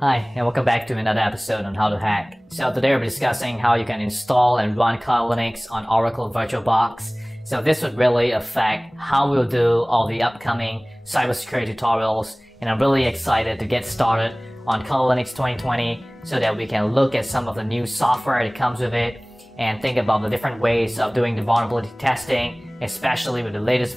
Hi, and welcome back to another episode on how to hack. So today we're discussing how you can install and run Kali Linux on Oracle VirtualBox. So this would really affect how we'll do all the upcoming cybersecurity tutorials, and I'm really excited to get started on Kali Linux 2020 so that we can look at some of the new software that comes with it and think about the different ways of doing the vulnerability testing, especially with the latest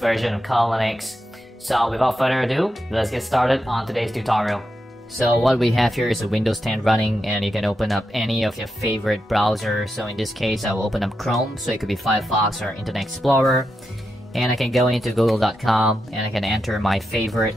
version of Kali Linux. So without further ado, let's get started on today's tutorial. So what we have here is a Windows 10 running and you can open up any of your favorite browser. So in this case, I will open up Chrome. So it could be Firefox or Internet Explorer. And I can go into google.com and I can enter my favorite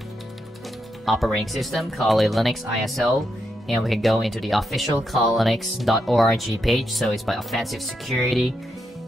operating system, Kali Linux ISO. And we can go into the official kalilinux.org page. So it's by offensive security.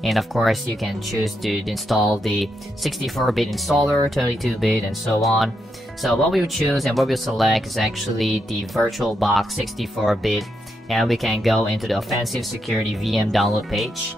And of course, you can choose to install the 64-bit installer, 32-bit, and so on. So what we will choose and what we'll select is actually the VirtualBox 64-bit and we can go into the Offensive Security VM download page.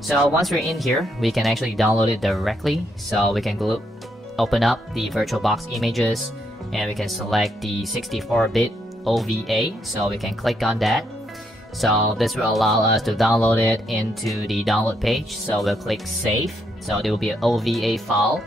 So once we're in here, we can actually download it directly. So we can open up the VirtualBox images and we can select the 64-bit OVA. So we can click on that. So this will allow us to download it into the download page. So we'll click save. So there will be an OVA file.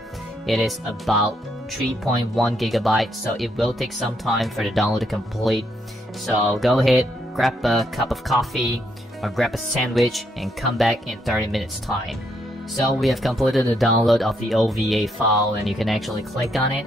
It is about 3.1 gigabytes so it will take some time for the download to complete so go ahead grab a cup of coffee or grab a sandwich and come back in 30 minutes time so we have completed the download of the OVA file and you can actually click on it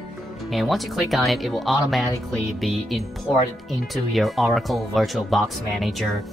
and once you click on it it will automatically be imported into your Oracle VirtualBox Manager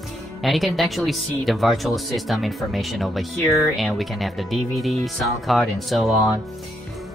and you can actually see the virtual system information over here and we can have the DVD, sound card and so on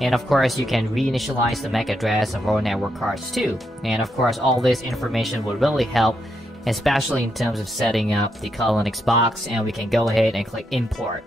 and of course, you can reinitialize the MAC address of our network cards too. And of course, all this information would really help, especially in terms of setting up the Linux box. And we can go ahead and click import.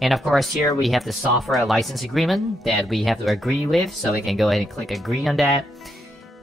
And of course, here we have the software license agreement that we have to agree with. So we can go ahead and click agree on that.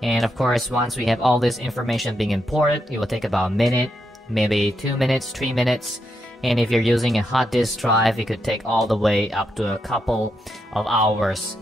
And of course, once we have all this information being imported, it will take about a minute, maybe two minutes, three minutes. And if you're using a hard disk drive, it could take all the way up to a couple of hours.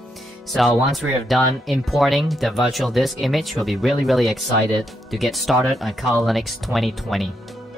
So once we have done importing the virtual disk image, we'll be really really excited to get started on Kali Linux 2020.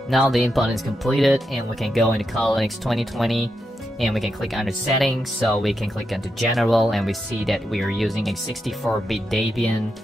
Now the import is completed and we can go into Kali Linux 2020 and we can click under settings so we can click into general and we see that we are using a 64-bit Debian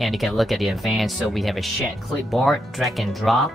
and you can look at the advanced so we have a shared clipboard drag and drop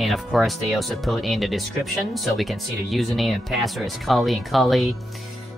and of course, they also put in the description so we can see the username and password is Kali and Kali.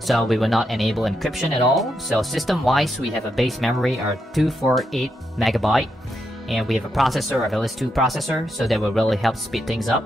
So we will not enable encryption at all. So system-wise, we have a base memory of 248 megabyte, and we have a processor, of LS2 processor, so that will really help speed things up.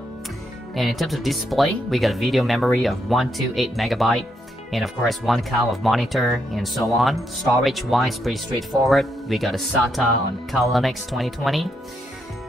And in terms of display, we got a video memory of 128 megabyte, and of course one cow of monitor and so on. Storage-wise, pretty straightforward. We got a SATA on Kali Linux 2020.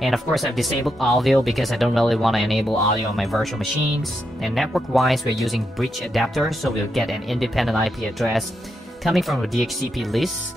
And of course I've disabled audio because I don't really want to enable audio on my virtual machines. And network wise we're using bridge adapter so we'll get an independent IP address coming from a DHCP list.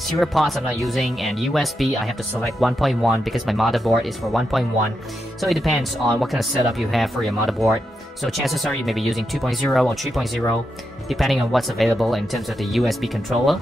Serial ports I'm not using and USB I have to select 1.1 because my motherboard is for 1.1 so it depends on what kind of setup you have for your motherboard. So chances are you may be using 2.0 or 3.0 depending on what's available in terms of the USB controller.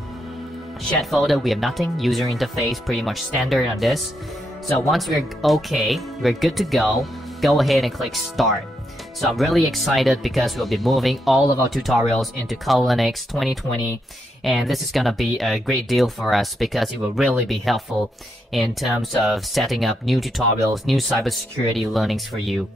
Chat folder we have nothing, user interface pretty much standard on this. So once we're okay, we're good to go, go ahead and click start. So I'm really excited because we'll be moving all of our tutorials into Linux 2020 and this is gonna be a great deal for us because it will really be helpful in terms of setting up new tutorials, new cybersecurity learnings for you.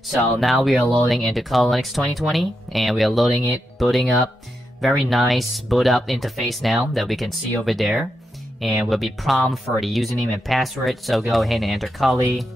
So now we are loading into Linux 2020 and we are loading it, booting up. Very nice boot up interface now that we can see over there and we'll be prompt for the username and password. So go ahead and enter Kali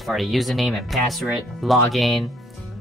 for the username and password, login,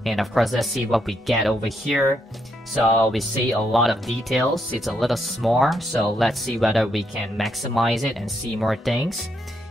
and of course let's see what we get over here. So we see a lot of details. It's a little small, so let's see whether we can maximize it and see more things.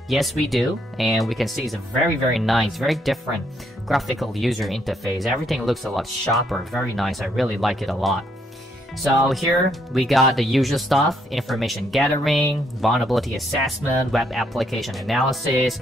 Yes, we do, and we can see it's a very, very nice, very different graphical user interface. Everything looks a lot sharper, very nice. I really like it a lot. So here we got the usual stuff, information gathering, vulnerability assessment, web application analysis,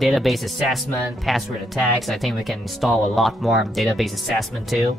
database assessment, password attacks. I think we can install a lot more database assessment too.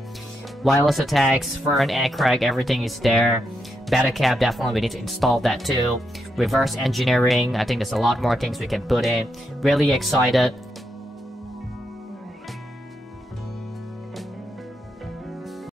Wireless attacks, Fern, Craig, everything is there. Bettercap, definitely we need to install that too. Reverse engineering, I think there's a lot more things we can put in. Really excited.